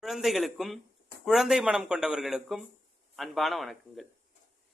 குழந்தைகளுக்கும் குழந்தை மனம் கொண்டவர்களுக்கும் அன்பான வணக்கங்கள்.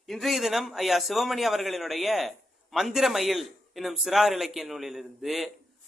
இன்றைய தினம் ஐயா சிவமணி அவர்களினுடைய மந்திரமயில் என்னும் சிறார் இலக்கிய நூலிலிருந்து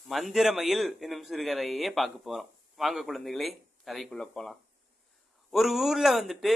மந்திரமயில் என்னும் சிறுகதையே பார்க்க போறோம். வாங்க குழந்தைகளே கதைக்குள்ள போலாம். ஒரு ஊர்ல வந்துட்டு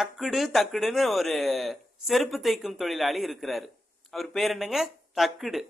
தக்குடு தக்குடுன்னு ஒரு செருப்பு தைக்கும் தொழிலாளி இருக்கிறாரு. அவர் பேர் என்னங்க? தக்குடு.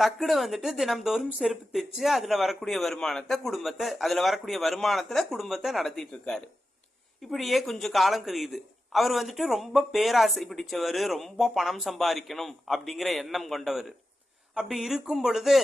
தக்குடு வந்துட்டு தினம்தோறும் செருப்பு தைச்சு அதுல வரக்கூடிய வருமானத்தை குடும்பத்தை அதுல வரக்கூடிய வருமானத்துல குடும்பத்தை நடத்திட்டு இருக்காரு. இப்படியே கொஞ்சம் காலம் கழியுது அவர் வந்துட்டு ரொம்ப பேராசை பிடிச்சவர் ரொம்ப பணம் சம்பாதிக்கணும் அப்படிங்கிற எண்ணம் கொண்டவர். அப்படி இருக்கும் பொழுது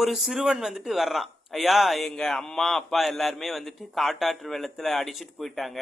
ஒரு சிறுவன் வந்துட்டு வர்றான். ஐயா எங்க அம்மா அப்பா எல்லாருமே வந்துட்டு காட்டாற்று வெள்ளத்துல அடிச்சுட்டு போயிட்டாங்க.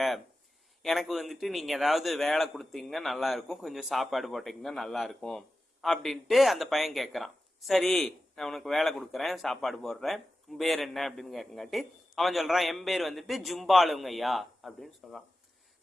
எனக்கு வந்துட்டு நீங்கள் ஏதாவது வேலை கொடுத்தீங்கன்னா நல்லாயிருக்கும் கொஞ்சம் சாப்பாடு போட்டீங்கன்னா நல்லாயிருக்கும் அப்படின்ட்டு அந்த பையன் கேட்குறான் சரி நான் உனக்கு வேலை கொடுக்குறேன் சாப்பாடு போடுறேன். உன் பேர் என்ன அப்படின்னு கேட்கங்காட்டி அவன் சொல்கிறான் என் பேர் வந்துட்டு ஜும்பாலுங்க ஐயா அப்படின்னு சொல்கிறான்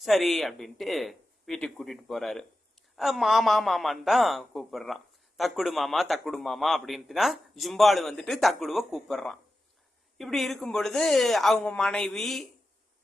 சரி அப்படின்ட்டு வீட்டுக்கு கூட்டிகிட்டு போகிறாரு மாமா மாமான்னு தான் கூப்பிடுறான். தக்குடு மாமா தக்குடு மாமா அப்படின்ட்டு தான் ஜும்பாலு வந்துட்டு தக்குடுவை கூப்பிடுறான். இப்படி இருக்கும் பொழுது அவங்க மனைவி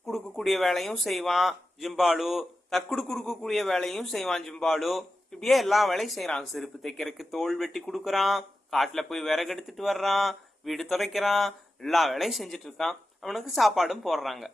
கொடுக்கக்கூடிய வேலையும் செய்வான் ஜிம்பாலு. தக்குடு கொடுக்கக்கூடிய வேலையும் செய்வான் ஜிம்பாலு. இப்படியே எல்லா வேலையும் செய்யறான் செருப்பு தைக்கிறதுக்கு தோல் வெட்டி கொடுக்குறான். காட்டுல போய் விறகு எடுத்துட்டு வர்றான். வீடு துடைக்கிறான். எல்லா வேலையும் செஞ்சுட்டு இருக்கான். அவனுக்கு சாப்பாடும் போடுறாங்க.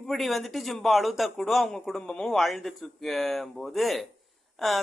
இப்படி வந்துட்டு ஜிம்பாலு தக்குடு அவங்க குடும்பமும் வாழ்ந்துட்டு இருக்கும் போது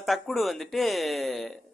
தக்குடு வந்துட்டு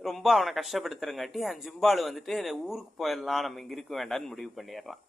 ரொம்ப அவனை கஷ்டப்படுத்துறங்காட்டி அந்த ஜிம்பாலு வந்துட்டு ஊருக்கு போயிடலாம். நம்ம இங்க இருக்க வேண்டாம்னு முடிவு பண்ணிடுறான்.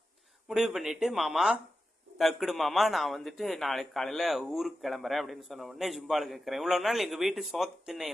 முடிவு பண்ணிட்டு மாமா தக்குடு மாமா நான் வந்துட்டு நாளைக்கு காலையில் ஊருக்கு கிளம்புறேன் அப்படின்னு சொன்ன உடனே ஜிம்பாலு கேட்குறேன் இவ்வளோ நாள் எங்கள் வீட்டு சோத்து தின்ன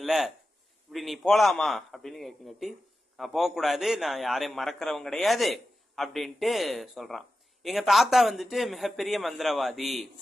இப்படி நீ போகலாமா அப்படின்னு கேட்குங்காட்டி நான் போகக்கூடாது நான் யாரையும் மறக்கிறவன் கிடையாது அப்படின்ட்டு சொல்கிறான் எங்கள் தாத்தா வந்துட்டு மிகப்பெரிய மந்திரவாதி.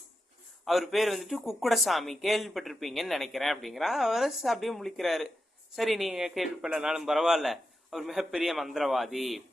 அவர் பேர் வந்துட்டு குக்குடசாமி கேள்விப்பட்டிருப்பீங்கன்னு நினைக்கிறேன் அப்படிங்கிறா அவர் அப்படியே முழிக்கிறாரு. சரி நீங்கள் கேள்விப்படலனாலும் பரவாயில்ல. அவர் மிகப்பெரிய மந்திரவாதி.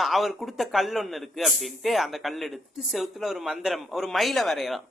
அவர் கொடுத்த கல் ஒன்று இருக்கு அப்படின்ட்டு அந்த கல் எடுத்துட்டு செவுத்துல ஒரு மந்திரம் ஒரு மயிலை வரையலாம்.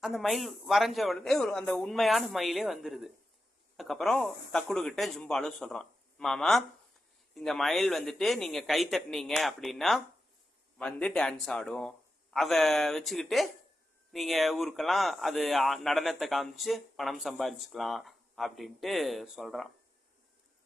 அந்த மயில் வரைஞ்ச உடனே ஒரு அந்த உண்மையான மயிலே வந்துருது. அதுக்கப்புறம் தக்குடு கிட்ட ஜும்பாலும் சொல்றான் மாமா இந்த மயில் வந்துட்டு நீங்க கை தட்டினீங்க அப்படின்னா வந்து டான்ஸ் ஆடும். அதை வச்சுக்கிட்டு நீங்க ஊருக்கெல்லாம் அது நடனத்தை காமிச்சு பணம் சம்பாதிச்சுக்கலாம் அப்படின்ட்டு சொல்றான்.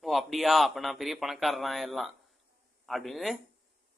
ஓ அப்படியா? அப்ப நான் பெரிய பணக்காரனா எல்லாம்? அப்படின்னு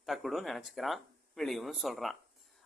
தக்குடும் நினைச்சுக்கிறான் வெளியவும் சொல்றான்.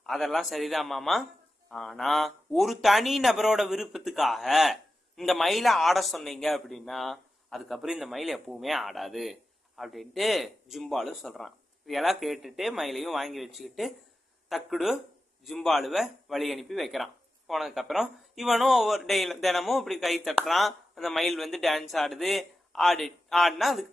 அதெல்லாம் சரிதான் மாமா. ஆனா ஒரு தனி நபரோட விருப்பத்துக்காக இந்த மயிலை ஆட சொன்னீங்க அப்படின்னா அதுக்கப்புறம் இந்த மயில் எப்பவுமே ஆடாது அப்படின்ட்டு ஜும்பாலு சொல்றான். இதெல்லாம் கேட்டுட்டு மயிலையும் வாங்கி வச்சுக்கிட்டு தக்குடு ஜும்பாலுவை வழி அனுப்பி வைக்கிறான். போனதுக்கப்புறம் இவனும் ஒவ்வொரு டெய்ல தினமும் இப்படி கை தட்டுறான். அந்த மயில் வந்து டான்ஸ் ஆடுது. ஆடி ஆடினா அதுக்கு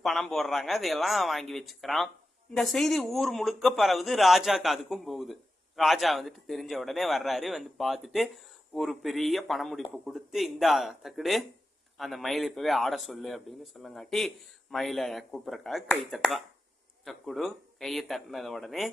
பணம் போடுறாங்க. அதையெல்லாம் வாங்கி வச்சுக்கிறான். இந்த செய்தி ஊர் முழுக்க பரவுது ராஜா காதுக்கும் போகுது. ராஜா வந்துட்டு தெரிஞ்ச உடனே வர்றாரு வந்து பார்த்துட்டு ஒரு பெரிய பணமுடிப்பு கொடுத்து இந்தா தக்குடு அந்த மயில் இப்பவே ஆட சொல்லு அப்படின்னு சொல்லங்காட்டி மயிலை கூப்பிட்றக்காக கை தட்டுறான் தக்குடு கையை தட்டினத உடனே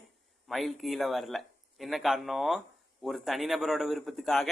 மயில் கீழே வரல. என்ன காரணம்? ஒரு தனிநபரோட விருப்பத்துக்காக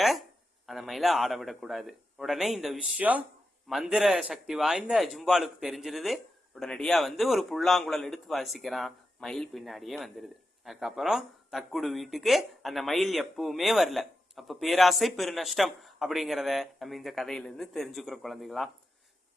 அந்த மயிலை ஆட விடக்கூடாது. உடனே இந்த விஷயம் மந்திர சக்தி வாய்ந்த ஜும்பாலுக்கு தெரிஞ்சிருது. உடனடியாக வந்து ஒரு புல்லாங்குழல் எடுத்து வாசிக்கிறான். மயில் பின்னாடியே வந்துடுது அதுக்கப்புறம் தக்குடு வீட்டுக்கு அந்த மயில் எப்பவுமே வரல. அப்போ பேராசை பெருநஷ்டம் அப்படிங்கிறத நம்ம இந்த கதையிலிருந்து தெரிஞ்சுக்கிற குழந்தைகளா?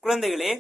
குழந்தைகளே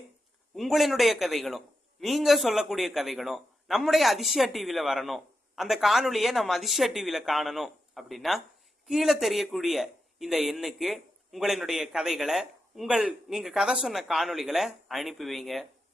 உங்களினுடைய கதைகளும் நீங்க சொல்லக்கூடிய கதைகளும் நம்முடைய அதிசயா டிவியில் வரணும். அந்த காணொலியை நம்ம அதிசயா டிவியில் காணணும் அப்படின்னா கீழே தெரியக்கூடிய இந்த எண்ணுக்கு உங்களினுடைய கதைகளை உங்கள் நீங்க கதை சொன்ன காணொளிகளை அனுப்பி வைங்க.